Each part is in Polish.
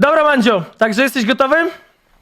Dobra, Mandzio, także jesteś gotowy?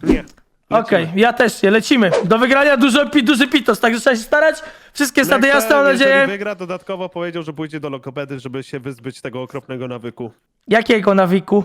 Nie. Okej, ja też nie, lecimy. Do wygrania dużo pi, duży pitos, także trzeba się starać. Wszystkie stady jasne, mam Jeżeli nadzieję. wygra, dodatkowo powiedział, że pójdzie do lokopedy, żeby się wyzbyć tego okropnego nawyku. Jakiego nawiku?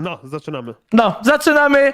No, zaczynamy. No, zaczynamy.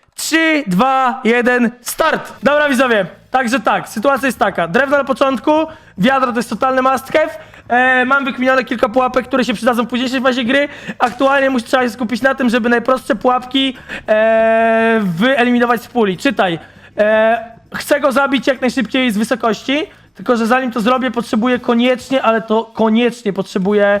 3, 2, 1, start! Dobra widzowie, także tak, sytuacja jest taka. Drewno na początku, wiadro to jest totalny must have. E, mam wykminione kilka pułapek, które się przydadzą w późniejszej fazie gry. Aktualnie musi, trzeba się skupić na tym, żeby najprostsze pułapki e, wyeliminować z puli. Czytaj. E, chcę go zabić jak najszybciej z wysokości, tylko że zanim to zrobię, potrzebuję koniecznie, ale to koniecznie potrzebuję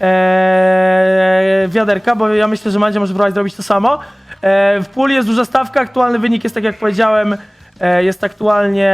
Eee, wiaderka, bo ja myślę, że Mandzia może próbować zrobić to samo. Eee, w puli jest duża stawka, aktualny wynik jest tak jak powiedziałem, e, jest aktualnie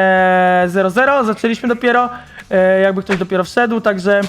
0-0, zaczęliśmy dopiero, e, jakby ktoś dopiero wszedł, także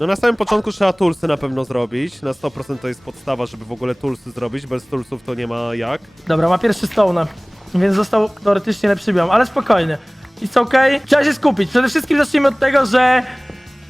No na samym początku trzeba toolsy na pewno zrobić. Na 100% to jest podstawa, żeby w ogóle toolsy zrobić. Bez toolsów to nie ma jak. dobra, ma pierwszy stone, więc został teoretycznie lepszy biom, ale spokojnie. It's okej. Trzeba się skupić. Przede wszystkim zacznijmy od tego, że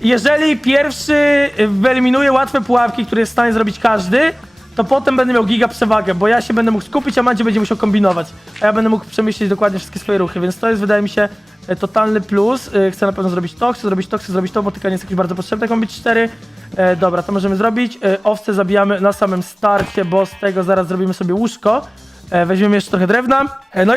jeżeli pierwszy wyeliminuje łatwe pułapki, które jest w stanie zrobić każdy, to potem będę miał giga przewagę, bo ja się będę mógł skupić, a Mandzie będzie musiał kombinować. A ja będę mógł przemyśleć dokładnie wszystkie swoje ruchy, więc to jest wydaje mi się e, totalny plus. E, Chcę na pewno zrobić to, chcę zrobić to, chcę zrobić to, bo tykanie jest jakieś bardzo potrzebne, jak mam być cztery. E, dobra, to możemy zrobić. E, owce zabijamy na samym starcie, bo z tego zaraz zrobimy sobie łóżko. E, weźmiemy jeszcze trochę drewna. E, no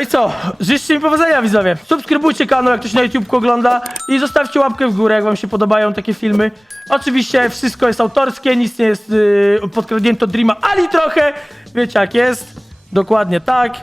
i co? Życzcie mi powodzenia, widzowie. Subskrybujcie kanał, jak ktoś na YouTube ogląda i zostawcie łapkę w górę, jak wam się podobają takie filmy. Oczywiście wszystko jest autorskie, nic nie jest yy, podkradnięte od Dreama, ani trochę. Wiecie jak jest. Dokładnie tak.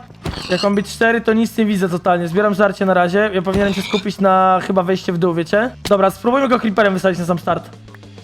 Jak mam być cztery, to nic nie widzę totalnie. Zbieram żarcie na razie. Ja powinienem się skupić na chyba wejście w dół, wiecie? Dobra, spróbujmy go creeperem wysadzić na sam start.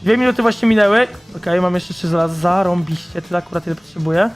Dwie minuty właśnie minęły. Okej, mam jeszcze trzy żelaza. Zarąbiście, tyle akurat ile potrzebuję.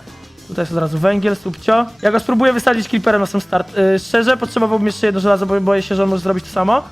Tutaj jest od razu węgiel, subcio. Ja go spróbuję wysadzić creeperem na sam start. Yy, szczerze, potrzebowałbym jeszcze jedno żelazo, bo boję się, że on może zrobić to samo.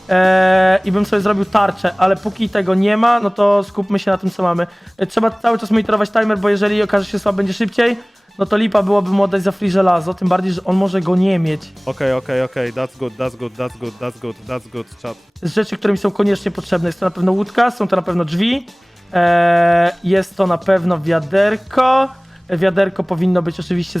Eee, I bym sobie zrobił tarczę, ale póki tego nie ma, no to skupmy się na tym, co mamy. E, trzeba cały czas monitorować timer, bo jeżeli okaże się, słab będzie szybciej, no to lipa byłoby mu oddać za free żelazo, tym bardziej, że on może go nie mieć. Okej, okej, okej. That's good, that's good, that's good, that's good, that's good, chat. z rzeczy, które mi są koniecznie potrzebne. Jest to na pewno łódka, są to na pewno drzwi, eee, jest to na pewno wiaderko. Wiaderko powinno być oczywiście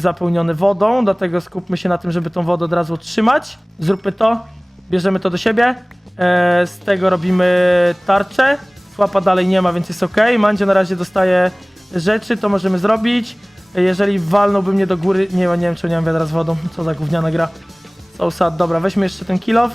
zapełnione wodą, dlatego skupmy się na tym, żeby tą wodę od razu trzymać. Zróbmy to, bierzemy to do siebie. Eee, z tego robimy tarczę. Słapa dalej nie ma, więc jest ok. Mandzio na razie dostaje rzeczy, to możemy zrobić. Jeżeli walnąłby mnie do góry, nie, nie wiem, czy nie mam wiadra z wodą. Co za gówniana gra. So sad. Dobra, weźmy jeszcze ten kill off.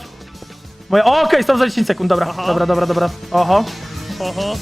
Moje... O, okej, stop za 10 sekund, dobra, Aha. dobra, dobra, dobra. Oho. Oho.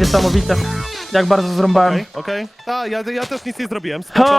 Niesamowite. Jak bardzo zrąbałem. Okej, okej. Ta, ja, ja też nic nie zrobiłem. Spoko.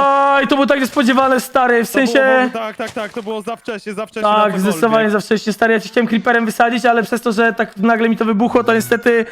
To było tak niespodziewane, stary, w To było- sensie... tak, tak, tak, to było za wcześnie, za wcześnie. na Tak, cokolwiek. zdecydowanie za wcześnie, stary, ja ci chciałem creeperem wysadzić, ale przez to, że tak nagle mi to wybuchło, to niestety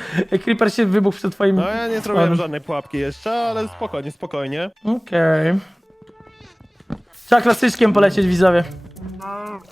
creeper się wybuchł przed twoim... No ja nie zrobiłem żadnej pułapki jeszcze, ale spokojnie, spokojnie. Okej. Trzeba klasyczkiem polecieć, widzowie.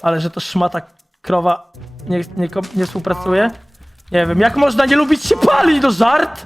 Ale że to szmata krowa nie, nie, ko- nie współpracuje. Nie wiem, jak można nie lubić się palić, do żart?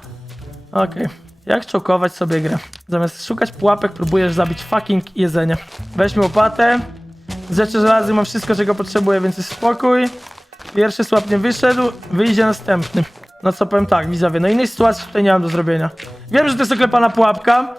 Okej. Jak czołkować sobie grę? Zamiast szukać pułapek, próbujesz zabić fucking jedzenie. Weźmy łopatę. Z rzeczy żelazy mam wszystko, czego potrzebuję, więc jest spokój. Pierwszy słab nie wyszedł, wyjdzie następny. No co powiem tak, widzowie, no innej sytuacji tutaj nie mam do zrobienia. Wiem, że to jest oklepana pułapka,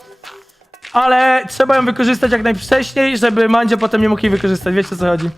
ale trzeba ją wykorzystać jak najwcześniej, żeby Mandzio potem nie mógł jej wykorzystać. Wiecie o co chodzi?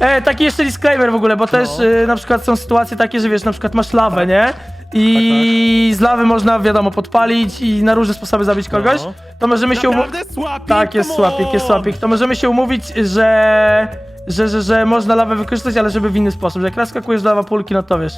E, taki jeszcze disclaimer w ogóle, bo też y, na przykład są sytuacje takie, że wiesz, na przykład masz lawę, nie? I z lawy można, wiadomo, podpalić i na różne sposoby zabić kogoś. No. To możemy się umówić. Naprawdę słapik, Tak, jest come słapik, jest słapik. To możemy się umówić, że, że, że, że można lawę wykorzystać, ale żeby w inny sposób. Że jak raz skakujesz do lawa pulki, no to wiesz.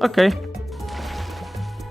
Okej.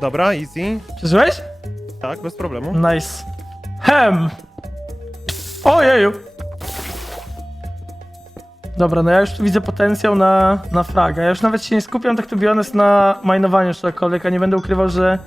Dobra, easy. Przeżyłeś? Tak, bez problemu. Nice. Hem! Ojeju! Dobra, no ja już tu widzę potencjał na, na fraga. Ja już nawet się nie skupiam, tak to honest, na minowaniu czegokolwiek, a nie będę ukrywał, że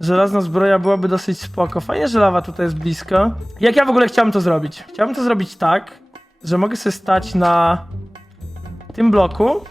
żelazna zbroja byłaby dosyć spoko. Fajnie, że lawa tutaj jest blisko. Jak ja w ogóle chciałem to zrobić? Chciałem to zrobić tak, że mogę sobie stać na tym bloku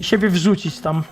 i siebie wrzucić tam.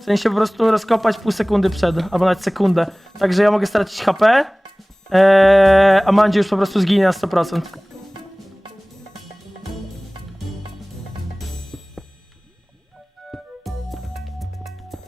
W sensie po prostu rozkopać pół sekundy przed, albo nawet sekundę. Także ja mogę stracić HP, eee, a Mandzie już po prostu zginie na 100%.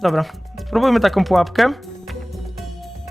Dobra, spróbujmy taką pułapkę.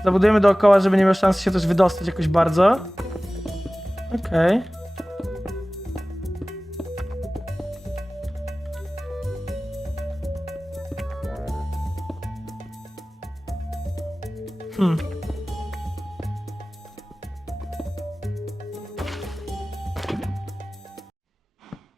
Zabudujemy dookoła, żeby nie miał szans się też wydostać jakoś bardzo. Okej. Hmm.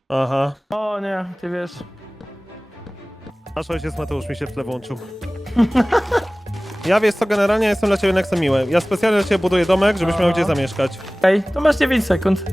Aha. O nie, ty wiesz. Nasz ojciec Mateusz mi się w tle włączył. Ja wiesz co, generalnie jestem dla ciebie Nexa miły. Ja specjalnie dla ciebie buduję domek, żebyś miał gdzie zamieszkać. Okej, to masz 9 sekund.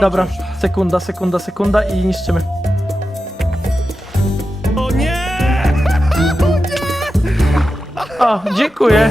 Dobra, sekunda, sekunda, sekunda i niszczymy. O nie! O, dziękuję.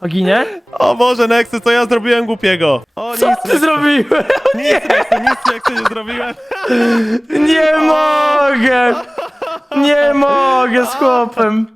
O, ginie? O Boże, Nexy, co ja zrobiłem głupiego? O, Co nic, ty zrobiłeś? nic, Nexy, nic, Nexy nie zrobiłem. Nie mogę! Nie mogę z chłopem.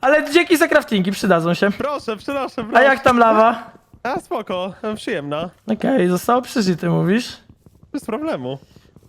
Ale dzięki za craftingi przydadzą się. Proszę, przepraszam, A proszę. jak tam lawa? A, spoko, przyjemna. Okej, zostało przeżyty, mówisz? Bez problemu.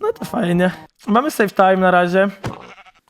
No to fajnie. Mamy save time na razie.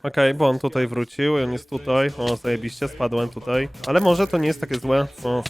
Okej, bo on tutaj wrócił, on jest tutaj. O, zajebiście, spadłem tutaj. Ale może to nie jest takie złe. O,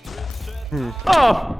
O!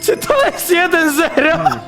Czy to jest 1-0?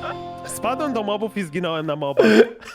Spadłem do mobów i zginąłem na mobach.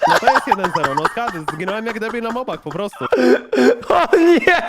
No to jest 1-0, no zgadzam, zginąłem jak debil na mobach, po prostu. O nie!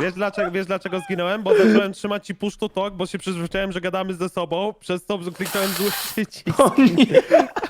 Wiesz dlaczego, wiesz dlaczego zginąłem? Bo zacząłem trzymać ci push to talk, bo się przyzwyczaiłem, że gadamy ze sobą, przez to kliknąłem zły przycisk O nie!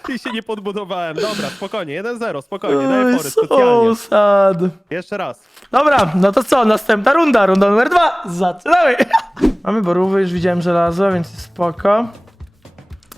i się nie podbudowałem. Dobra, spokojnie, 1-0, spokojnie, daję Oj, fory, specjalnie. so sad. Jeszcze raz. Dobra, no to co? Następna runda, runda numer dwa. Zaczynamy! Mamy borówę, już widziałem żelazo, więc jest spoko.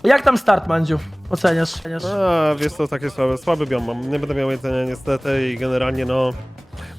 Jak tam start, Mandziu? Oceniasz? Oceniasz? A, wiesz co, takie słabe, słaby biom mam. Nie będę miał jedzenia niestety i generalnie no...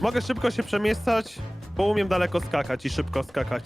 Mogę szybko się przemieszczać, bo umiem daleko skakać i szybko skakać.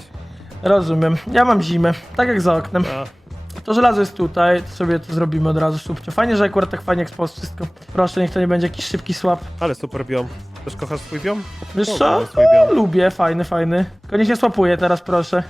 Rozumiem. Ja mam zimę, tak jak za oknem. A, To żelazo jest tutaj, to sobie to zrobimy od razu szybciej. Fajnie, że akurat tak fajnie ekspos wszystko. Proszę, niech to nie będzie jakiś szybki słab. ale super biom. Też kochasz swój biom? Wiesz O, co? lubię swój biom. Lubię, fajny, fajny. Tylko niech nie słapuje teraz, proszę.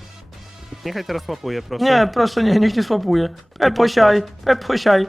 Niechaj teraz łapuje, proszę. Nie, proszę nie, niech nie słapuje. Peposiaj, peposiaj.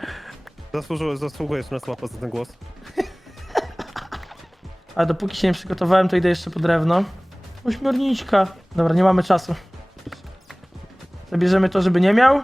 Zasłużył, zasługujesz na słapa za ten głos. A dopóki się nie przygotowałem, to idę jeszcze po drewno. Ośmiorniczka. Dobra, nie mamy czasu. Zabierzemy to, żeby nie miał.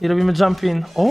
I robimy jump in. O!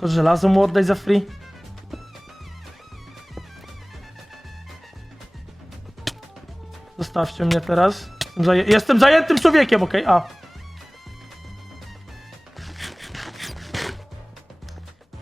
To żelazo mu oddaj za free. Zostawcie mnie teraz. Jestem, zaję jestem zajętym człowiekiem, okej? A.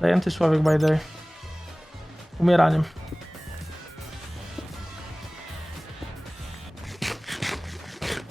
Zajęty człowiek, by the way. Umieraniem.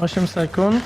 Osiem sekund.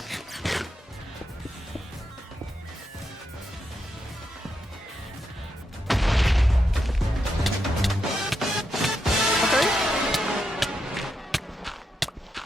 Okej.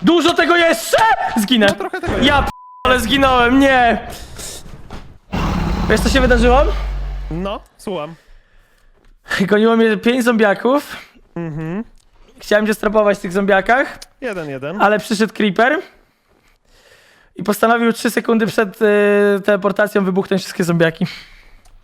Dużo tego jeszcze? Zginę. No trochę tego. Ja p- ale zginąłem, nie. Wiesz co się wydarzyło? No, słucham. Goniło mnie pięć zombiaków. Mhm. Chciałem cię strapować w tych zombiakach, Jeden, jeden. ale przyszedł creeper. I postanowił 3 sekundy przed y, teleportacją wybuchnąć wszystkie zombiaki.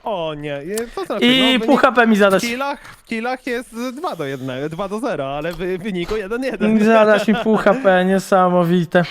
O nie, je- to znaczy, I no, pół wynik- HP mi w zadać. killach, w killach jest 2 do 1, 2 do 0, ale w wyniku 1-1. Zadasz mi pół HP, niesamowite.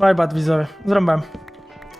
Oj, bad widzowie, zrąbałem.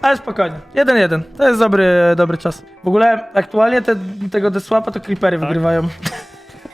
Ale spokojnie, 1-1, to jest dobry, dobry czas. W ogóle aktualnie te, tego desłapa to creepery Tak. wygrywają.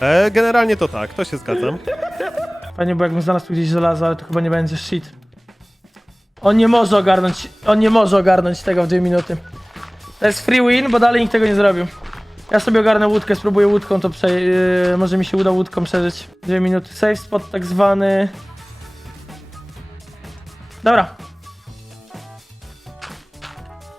E, generalnie to tak, to się zgadzam. Fajnie, bo jakbym znalazł tu gdzieś żelazo, ale to chyba nie będzie shit. On nie może ogarnąć, on nie może ogarnąć tego w dwie minuty. To jest free win, bo dalej nikt tego nie zrobił. Ja sobie ogarnę łódkę, spróbuję łódką to prze... Yy, może mi się uda łódką przeżyć. Dwie minuty. Safe spot tak zwany. Dobra.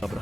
Dobra.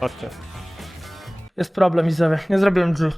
Chodźcie. Jest problem, widzowie. Nie zrobiłem drzwi.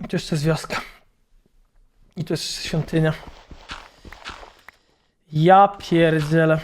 I tu jeszcze jest wioska. I tu jest świątynia. Ja pierdzielę.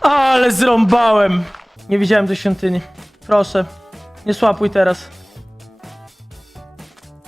Ale zrąbałem! Nie widziałem tej świątyni. Proszę. Nie słapuj teraz.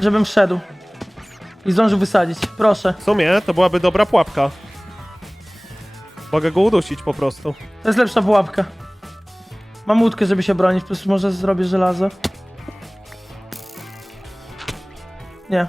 Żebym wszedł. I zdążył wysadzić. Proszę. W sumie to byłaby dobra pułapka. Mogę go udusić po prostu. To jest lepsza pułapka. Mam łódkę, żeby się bronić, po prostu może zrobię żelazo. Nie.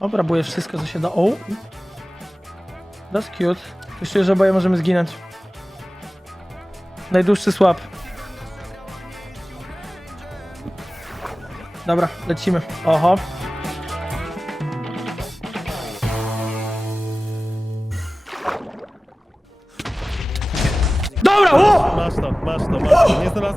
Dobra, buję wszystko, co się da. O! That's cute. Czuję, że oboje możemy zginąć. Najdłuższy słab. Dobra, lecimy. Oho.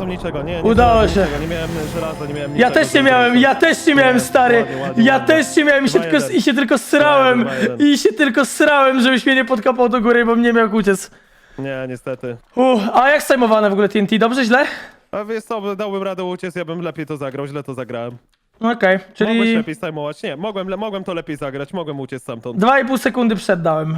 Znalazłem niczego, nie, nie Udało się. Niczego. Nie miałem żelaza, nie miałem Ja też nie miałem, ja też nie miałem, stary. ładnie, ładnie, Ja ładnie. też nie miałem i się, Dwa tylko, jeden. i się tylko srałem. Dwa jeden. I się tylko srałem, żebyś mnie nie podkopał do góry, bo mnie miał uciec. Nie, niestety. Uff, a jak sejmowane w ogóle TNT? Dobrze, źle? A wiesz co, dałbym radę uciec, ja bym lepiej to zagrał, źle to zagrałem. Okej, Mogłeś czyli lepiej stajmować? Nie, mogłem, le- mogłem to lepiej zagrać, mogłem uciec stamtąd. 2,5 sekundy przed dałem,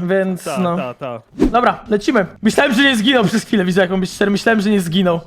więc Ta, no. ta, ta. Dobra, lecimy. Myślałem, że nie zginął przez chwilę, widzę jaką być szczery. Myślałem, że nie zginął.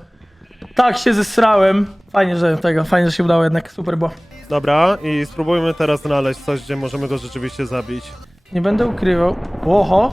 Tak się zesrałem. Fajnie, że tego, fajnie, że się udało jednak, super było. Dobra, i spróbujmy teraz znaleźć coś, gdzie możemy go rzeczywiście zabić. Nie będę ukrywał. Oho!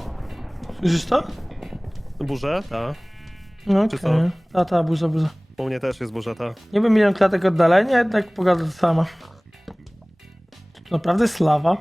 Słyszysz to? Burzę? Ta. No Czy okej. co? Ta, ta, burza, burza. U mnie też jest burza, ta. Nie wiem milion klatek oddalenia, jednak pogoda to sama. To naprawdę jest lawa?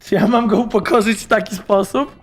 Czy ja mam go upokorzyć w taki sposób?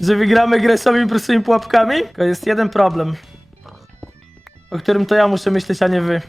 Że wygramy grę samymi prostymi pułapkami? Tylko jest jeden problem. O którym to ja muszę myśleć, a nie wy.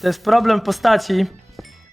To jest problem postaci.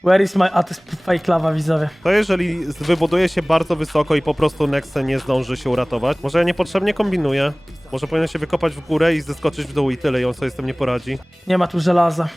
Where is my... A, to jest fake lawa, widzowie. To jeżeli wybuduje się bardzo wysoko i po prostu Nexe nie zdąży się uratować, może ja niepotrzebnie kombinuję. Może powinien się wykopać w górę i zeskoczyć w dół i tyle, i on sobie z tym nie poradzi. Nie ma tu żelaza.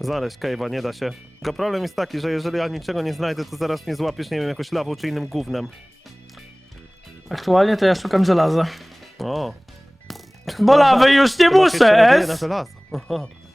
Znaleźć Cave'a, nie da się. Tylko problem jest taki, że jeżeli ja niczego nie znajdę, to zaraz mnie złapiesz, nie wiem, jakoś lawą czy innym gównem. Aktualnie to ja szukam żelaza. O. Bo lawy już nie muszę, na żelazo.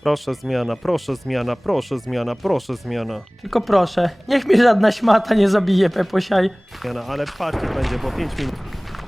Proszę zmiana, proszę zmiana, proszę zmiana, proszę zmiana. Tylko proszę, niech mnie żadna śmata nie zabije, Peposiaj. Zmiana, ale parking będzie, bo 5 minut.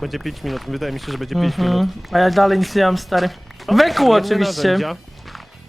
Będzie 5 minut, wydaje mi się, że będzie 5 minut. Mhm. A ja dalej nic nie mam, stary. Inne oczywiście. narzędzia.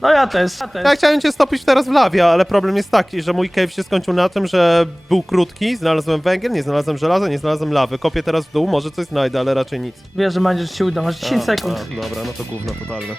No ja też. Ja też. Ja chciałem cię stopić teraz w lawie, ale problem jest taki, że mój cave się skończył na tym, że był krótki, znalazłem węgiel, nie znalazłem żelaza, nie znalazłem lawy. Kopię teraz w dół, może coś znajdę, ale raczej nic. Wiesz, że Mandziu, że się uda, masz 10 A, sekund. A, dobra, no to gówno totalne.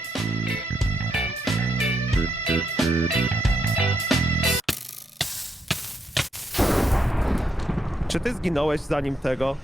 Czy ty zginąłeś zanim tego?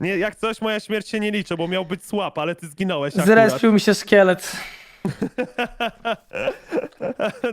nie, jak coś, moja śmierć się nie liczy, bo miał być słab, ale ty zginąłeś akurat. Zrespił mi się szkielet.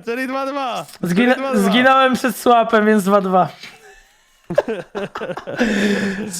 Czyli 2-2. Zgina Czyli 2-2. zginąłem przed słapem, więc 2-2.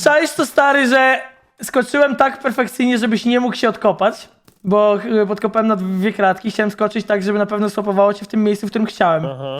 Czaisz to, stary, że skoczyłem tak perfekcyjnie, żebyś nie mógł się odkopać? Bo y, podkopałem na dwie kratki, chciałem skoczyć tak, żeby na pewno słapowało cię w tym miejscu, w którym chciałem. Aha.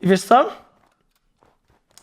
I wiesz co?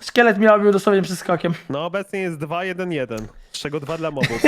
Szkielet mnie obił dosłownie przeskokiem. No obecnie jest 2-1-1, z czego 2 dla mobów.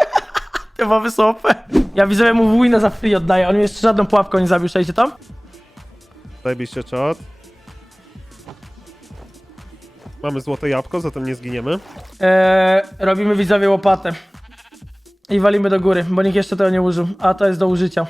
Typowy słopę. Ja widzę, mu wina za free oddaję. On mi jeszcze żadną pułapką nie zabił, czajcie to? Zajebiście czat. Mamy złote jabłko, zatem nie zginiemy. Eee, robimy widzowie łopatę. I walimy do góry, bo nikt jeszcze tego nie użył. A to jest do użycia.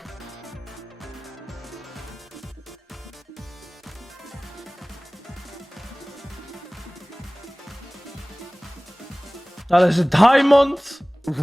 Ale że Diamond?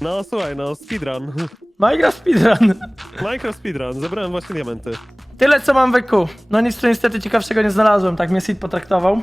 No słuchaj, no speedrun. Minecraft speedrun. Minecraft speedrun, zebrałem właśnie diamenty. Tyle co mam w EQ. No nic tu niestety ciekawszego nie znalazłem, tak mnie Sid potraktował.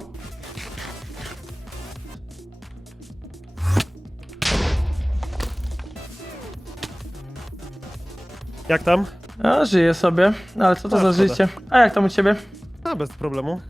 Jak tam? A, żyję sobie. No, ale co to A, za szkoda. życie? A jak tam u ciebie? A, bez problemu.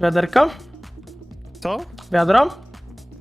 Wiaderko? Co? Wiadro?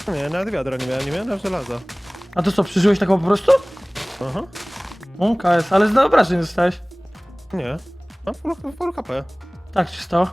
Nie, nawet wiadra nie miałem, nie miałem nawet żelaza. A to co, przeżyłeś taką po prostu? Aha. O, KS, ale z obrażeń zostałeś. Nie. Mam full, full HP. Tak się stało.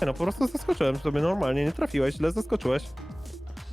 Nie no, po prostu zaskoczyłem sobie normalnie, nie trafiłeś, źle zaskoczyłeś.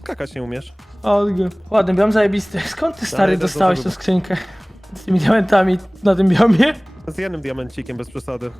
Skakać nie umiesz. Odgę. Ładny biom zajebisty. Skąd ty stary idę do dostałeś tę zadupu. skrzynkę? Z tymi diamentami na tym biomie? Z jednym diamencikiem, bez przesady.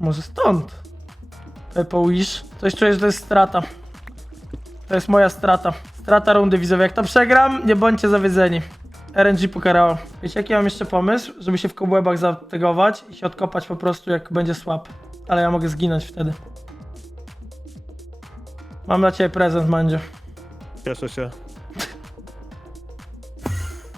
Może stąd? Pepo Wish. Coś czuję, że to jest strata. To jest moja strata. Strata rundy widzowie. Jak to przegram, nie bądźcie zawiedzeni. RNG pokarało. Wiecie jaki mam jeszcze pomysł? Żeby się w kobłębach zategować i się odkopać po prostu jak będzie słab. Ale ja mogę zginąć wtedy. Mam dla ciebie prezent, Mandzio. Cieszę się.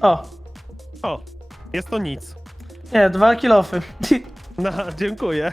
O, O, jest to nic. nie, dwa kilofy. No, dziękuję.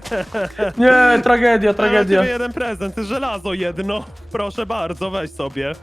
Nie, tragedia, tragedia. ciebie jeden prezent, żelazo jedno. Proszę bardzo, weź sobie.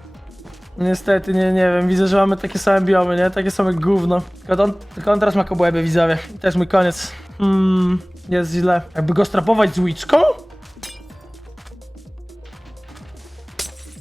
Niestety, nie, nie wiem, widzę, że mamy takie same biomy, nie? Takie same gówno. Tylko on, tylko on teraz ma kobłęby, widzowie. I to jest mój koniec. Hmm, jest źle. Jakby go strapować z łyczką?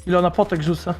Ile ona potek rzuca?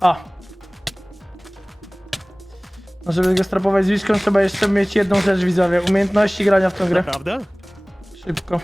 A. No żeby go strapować z łyczką, trzeba jeszcze mieć jedną rzecz, widzowie. Umiejętności grania w tą grę. Naprawdę? Szybko.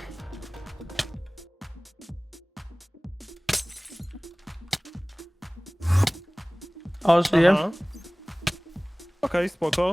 O, żyję. Aha. Okej, spoko.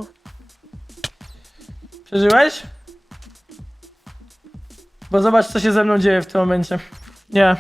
Przeżyłeś? Bo zobacz, co się ze mną dzieje w tym momencie. Nie,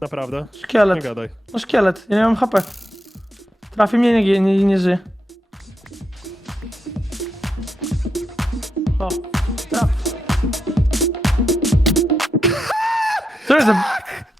Naprawdę. Nie szkielet. gadaj. No szkielet, ja nie mam HP. Trafi mnie, nie, nie, nie żyje. O, traf. Co jest za...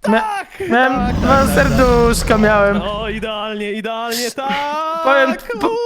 Mia miałem dwa serduszka miałem. O, idealnie, idealnie, tak! Powiem- po- Uuu,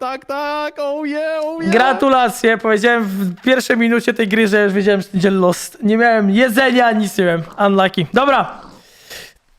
tak, tak, oh yeah, oh yeah. Gratulacje, powiedziałem w pierwszej minucie tej gry, że już wiedziałem, że będzie lost. Nie miałem jedzenia, nic nie miałem. Unlucky. Dobra,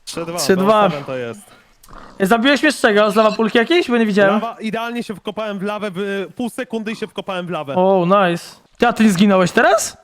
3-2, 3-2. bo to jest. Zabiłeś mnie z czego? Z lawapulki jakiejś? Bo nie widziałem. Lawa, idealnie się wkopałem w lawę, w pół sekundy i się wkopałem w lawę. O, nice. Ty, a ty nie zginąłeś teraz?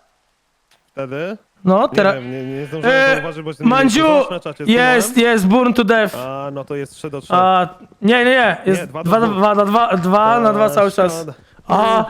Wtedy? No, Nie teraz... wiem, nie, nie zdążyłem Eee, zauważyć, bo... Mandziu! Na czacie, Jest, jest, Burn to Death. A, no to jest 3 do 3. A, nie, nie, nie, jest Nie, dwa 2 do na dwóch. 2, 2, 2 na 2 cały czas. Szkoda. A,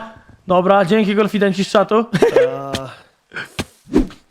dobra, dzięki Golfidenci z czatu. A,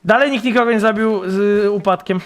Dalej nikt nikogo nie zabił z y, upadkiem.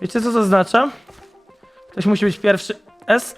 Wiecie co to oznacza? Ktoś musi być pierwszy. S?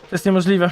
To jest niemożliwe.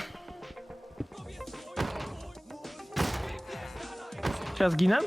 Czy ja zginę?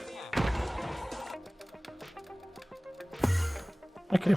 Okej.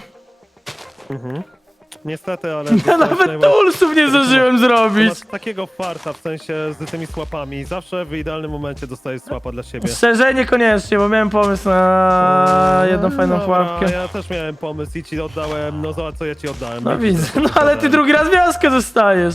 Niestety, ale... Ja dostałeś nawet najła- tulsów nie zdążyłem zrobić. Masz takiego farta, w sensie z tymi słapami. Zawsze w idealnym momencie dostajesz słapa dla siebie. Szczerze niekoniecznie, bo miałem pomysł na jedną fajną Dobra, pułapkę. Ja też miałem pomysł i ci oddałem, no zobacz co ja ci oddałem. No widzę, ci no ale ty drugi raz wioskę dostajesz.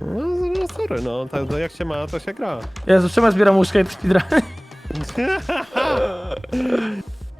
No, no sorry, no, tak, no jak się ma, to się gra. Jezu, czemu ja zbieram łóżka i to speedrun?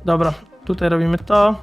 Dobra, tutaj robimy to.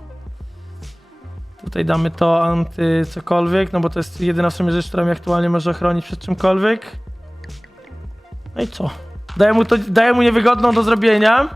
Tutaj damy to anty cokolwiek, no bo to jest jedyna w sumie rzecz, która mnie aktualnie może ochronić przed czymkolwiek. No i co? Daję mu, to, daję mu niewygodną do zrobienia.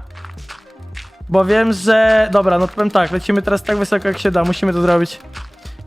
Bo wiem, że... Dobra, no to powiem tak, lecimy teraz tak wysoko jak się da, musimy to zrobić.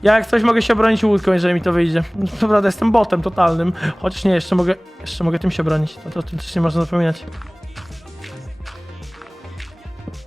Ja jak coś mogę się obronić łódką, jeżeli mi to wyjdzie. No, Co prawda jestem botem totalnym, chociaż nie, jeszcze mogę, jeszcze mogę tym się bronić. To, to o tym też nie można zapominać.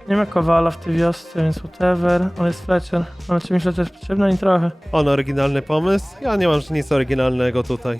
Nie ma Kowala w tej wiosce, więc whatever. On jest Fletcher. Ale czy mi Fletcher jest potrzebny? Ani trochę. On oryginalny pomysł, ja nie mam nic oryginalnego tutaj.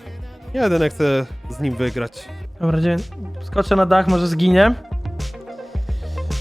Ja jedynie chcę z nim wygrać. Dobra, gdzie... Skoczę na dach, może zginie.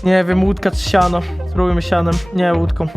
Nie wiem, łódka czy siano. Spróbujmy sianem. Nie, łódką.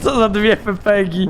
Co za dwie pepegi.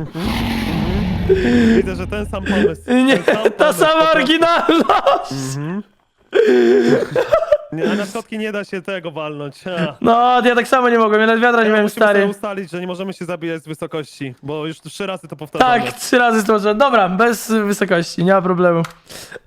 Widzę, że ten sam pomysł. Nie, ten sam ta pomysł, sama oryginalność! Nie, a na schodki nie da się tego walnąć. A. No, ja tak samo nie mogłem, ja nawet wiadra nie miałem, musimy sobie stary. ustalić, że nie możemy się zabijać z wysokości, bo już trzy razy to powtarzamy. Tak, trzy razy zdążyłem. Dobra, bez wysokości, nie ma problemu.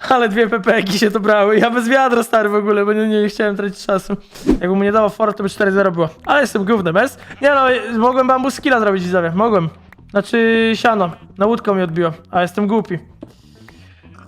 Ale dwie pepeki się to brały. Ja bez wiadra stary w ogóle, bo nie, nie chciałem tracić czasu. Jakby mu nie dało fora, to by 4-0 było. Ale jestem gównem, bez? Nie no, mogłem bambus skilla zrobić widzowie, mogłem. Znaczy siano, na łódką mi odbiło, a jestem głupi.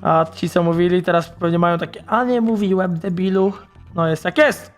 A ci co mówili, teraz pewnie mają takie, a nie mówiłem, debilu. No jest jak jest.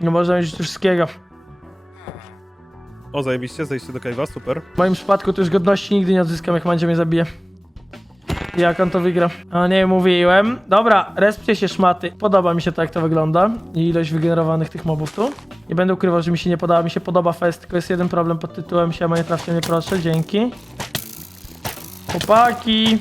Nie można mieć wszystkiego. O, zajebiście, zejście do kajwa, super. W moim przypadku to już godności nigdy nie odzyskam, jak Mandzio mnie zabije. Jak on to wygra? A nie mówiłem. Dobra, respcie się szmaty. Podoba mi się to, jak to wygląda. I ilość wygenerowanych tych mobów tu. Nie będę ukrywał, że mi się nie podoba. Mi się podoba fest, tylko jest jeden problem pod tytułem Siema, nie trafcie mnie proszę, dzięki. Chłopaki!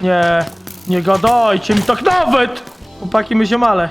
Nie, nie gadajcie mi tak nawet! Chłopaki, my ziomale.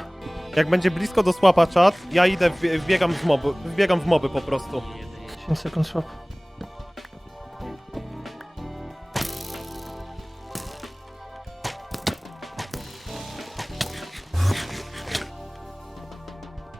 Jak będzie blisko do słapa czat, ja idę, wbie- wbiegam w moby, wbiegam w moby po prostu. 10 sekund swap.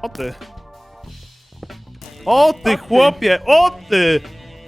O ty. O ty chłopie, o ty!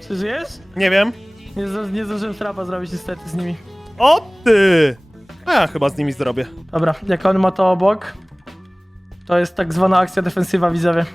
Czy żyjesz? Nie wiem. Nie, zdo- nie zdążyłem trapa zrobić niestety z nimi. O ty! A ja chyba z nimi zrobię. Dobra, jak on ma to obok, to jest tak zwana akcja defensywa, widzowie.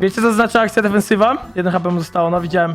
Wiecie, co znaczy akcja defensywa? Jeden HP mu zostało, no widziałem.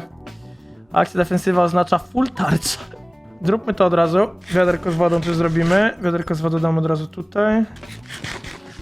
Akcja defensywa oznacza full tarcza. Zróbmy to od razu. Wiaderko z wodą też zrobimy. Wiaderko z wodą dam od razu tutaj.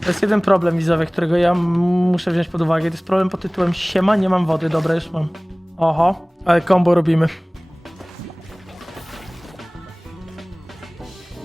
To jest jeden problem, widzowie, którego ja muszę wziąć pod uwagę. To jest problem pod tytułem Siema, nie mam wody. Dobra, już mam. Oho, ale combo robimy.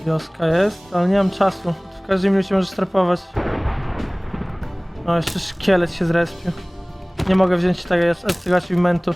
Wioska jest, ale nie mam czasu. W każdej minucie możesz strapować. O, jeszcze szkielet się zrespił. Nie mogę wziąć tego, tego achievementu.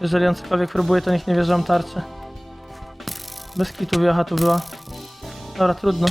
Jeżeli on cokolwiek próbuje, to niech nie wierzę, mam tarczę. Bez kitu wiocha tu była. Dobra, trudno.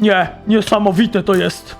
Nie, niesamowite to jest.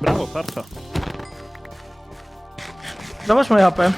Brawo, tarcza. Zobacz moje HP.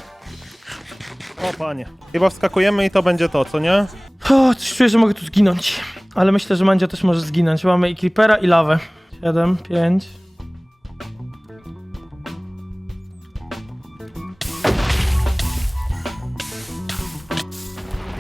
O panie. Chyba wskakujemy i to będzie to, co nie? O, coś czuję, że mogę tu zginąć. Ale myślę, że Mandzio też może zginąć. Mamy i Creepera, i lawę. 7, 5.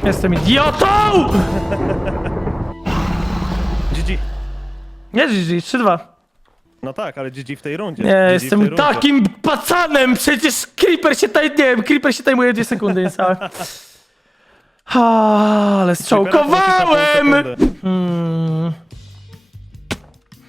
Jestem idiotą! GG. Nie, GG, 3-2. No tak, ale GG w tej rundzie. Nie, GG w tej jestem rundzie. takim pacanem! Przecież Creeper się taj... Nie wiem, Creeper się tajmuje 2 sekundy niecałe. Ha, ale pół strzałkowałem! sekundy. Hmm.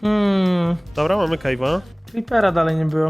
Hmm. Dobra, mamy cave'a. Creepera dalej nie było.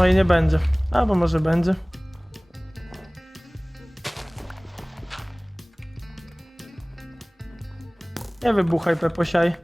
No i nie będzie. Albo może będzie. Nie wybuchaj, Peposiaj.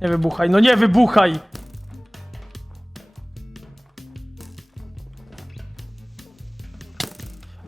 Nie wybuchaj, no nie wybuchaj!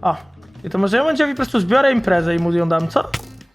A, i to może ja Mandziowi po prostu zbiorę imprezę i mu ją dam, co?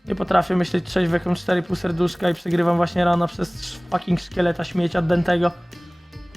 Nie potrafię myśleć trzeźwym 4,5 serduszka i przegrywam właśnie rano przez fucking szkieleta śmiecia dentego.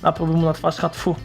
Napłynął mu na twarz, hatfu.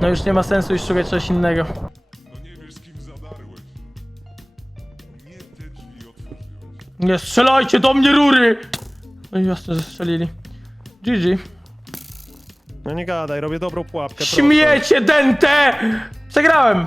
No już nie ma sensu już szukać czegoś innego. No nie wiesz, z kim zadarłeś. Nie te drzwi otworzyłeś. Nie strzelajcie do mnie rury! No i jasne, że strzelili. GG. No nie gadaj, robię dobrą pułapkę. proszę. Śmiecie dente! Przegrałem!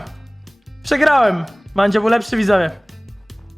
Przegrałem! Mandzio był lepszy widzowie.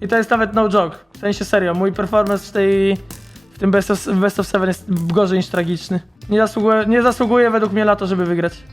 I to jest nawet no joke. W sensie serio, mój performance w tej... w tym Best of, best of Seven jest gorzej niż tragiczny. Nie zasługuje, nie zasługuje według mnie na to, żeby wygrać.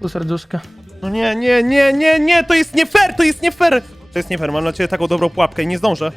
Pół serduszka. No nie, nie, nie, nie, nie, to jest nie fair, to jest nie fair! To jest nie fair, mam dla ciebie taką dobrą pułapkę i nie zdążę.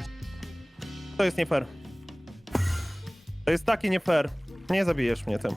To jest nie fair. To jest takie nie fair. Nie zabijesz mnie tym.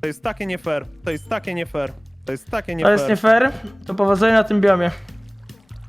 To jest takie nie fair. To jest takie nie fair. To jest takie nie To fair. jest nie fair, to powodzenia na tym biomie.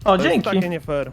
O, To dzięki. jest takie nie fair.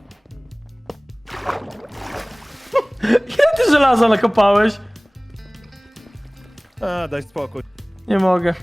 Ile ty żelaza nakopałeś? A, daj spokój. Nie mogę.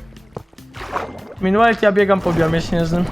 Meanwhile ja biegam po biomie śnieżnym.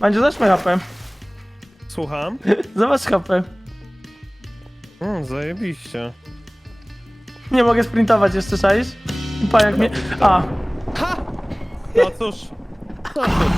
Mandzio, zobacz moje HP. Słucham? Zobacz HP. Mm, zajebiście. Nie mogę sprintować jeszcze, czaisz? I Pająk mnie... A, No cóż. No cóż.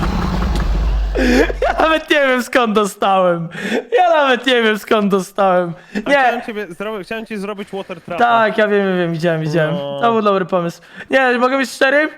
ja nawet nie wiem skąd dostałem. Ja nawet nie wiem skąd dostałem. A Chciałem, Nie, ciebie zrobić, chciałem ci zrobić water trap. tak, ja wiem, wiem, widziałem, widziałem. No. To był dobry pomysł. Nie, mogę być szczery?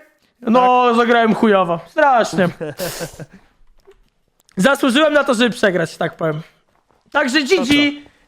No, zagrałem chujowo. Strasznie. Zasłużyłem na to, żeby przegrać, tak powiem. Także GG.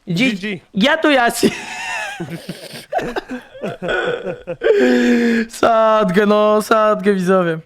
GG. Ja tu jaci. sadgę, no, sadgę widzowie.